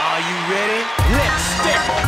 Are you ready? Let's step.